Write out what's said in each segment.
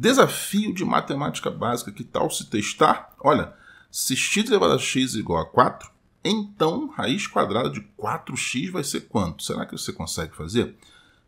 Desafio de matemática básica, que tal se testar? Olha, se x elevado a x igual a 4, então raiz quadrada de 4x vai ser quanto? Será que você consegue fazer?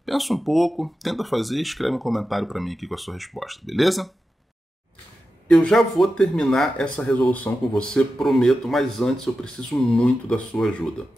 Pensa um pouco, tenta fazer escreve um comentário para mim aqui com a sua resposta, beleza? Eu já vou terminar essa resolução com você, prometo, mas antes eu preciso muito da sua ajuda.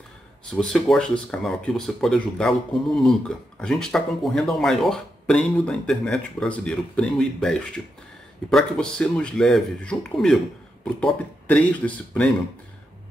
Se você gosta desse canal aqui, você pode ajudá-lo como nunca. A gente está concorrendo ao maior prêmio da internet brasileira, o prêmio IBEST. E para que você nos leve, junto comigo, para o top 3 desse prêmio,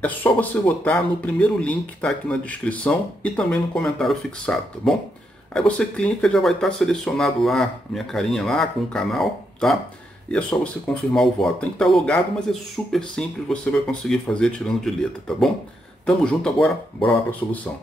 é só você votar no primeiro link que está aqui na descrição e também no comentário fixado, tá bom? Aí você clica, já vai estar tá selecionado lá, minha carinha lá, com o canal, tá? E é só você confirmar o voto. Tem que estar tá logado, mas é super simples, você vai conseguir fazer tirando de letra, tá bom? Tamo junto agora, bora lá para a solução.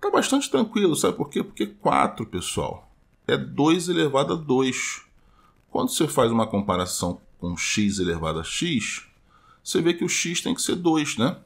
Tá bastante tranquilo, sabe por quê? Porque 4, pessoal, é 2 elevado a 2. Quando você faz uma comparação com x elevado a x, você vê que o x tem que ser 2, né?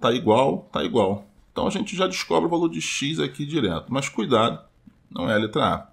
Tá igual, tá igual. Então a gente já descobre o valor de x aqui direto. Mas cuidado, não é a letra A.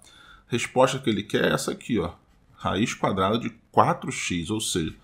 Resposta que ele quer é essa aqui, ó. Raiz quadrada de 4x, ou seja,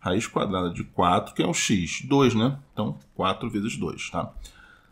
raiz quadrada de 4, que é um x, 2, né? Então, 4 vezes 2, tá?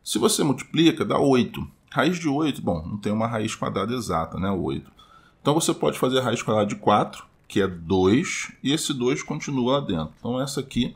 Se você multiplica, dá 8. Raiz de 8, bom, não tem uma raiz quadrada exata, né? 8. Então você pode fazer a raiz quadrada de 4, que é 2, e esse 2 continua lá dentro. Então essa aqui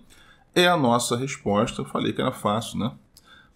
é a nossa resposta. Eu falei que era fácil, né?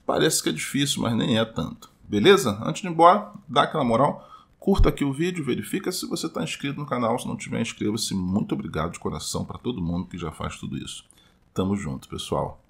Parece que é difícil, mas nem é tanto. Beleza? Antes de ir embora, dá aquela moral. Curta aqui o vídeo, verifica se você está inscrito no canal. Se não tiver, inscreva-se. Muito obrigado de coração para todo mundo que já faz tudo isso. Tamo junto, pessoal.